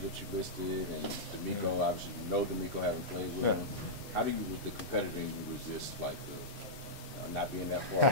names that you listed, and DeMeco, obviously you know DeMeco, having played with Yeah. him. How do you, with the competitor, you resist like the uh, not being that far?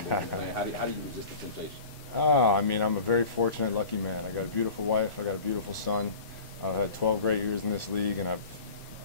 How do, how do you resist the temptation? Oh, I mean, I'm a very fortunate, lucky man. I got a beautiful wife. I got a beautiful son. I've had 12 great years in this league, and I've,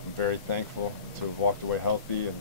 I'm very thankful to have walked away healthy and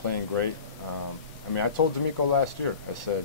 playing great. Um, I mean, I told DeMeco last year. I said,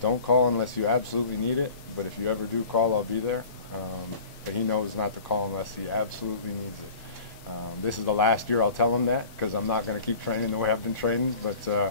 "Don't call unless you absolutely need it. But if you ever do call, I'll be there." Um, he knows not to call unless he absolutely needs it. Um, this is the last year I'll tell him that because I'm not going to keep training the way I've been training. But uh,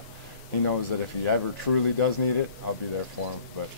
he knows that if he ever truly does need it, I'll be there for him. But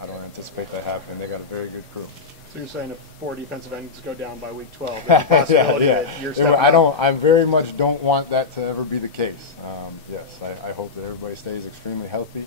I don't anticipate that happening. They got a very good crew. So you're saying if four defensive ends go down by week 12, there's a possibility that you're stepping I don't. I very much don't want that to ever be the case. Um, yes, I, I hope that everybody stays extremely healthy,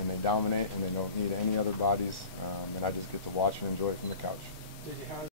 and they dominate, and they don't need any other bodies, um, and I just get to watch and enjoy it from the couch. Did you have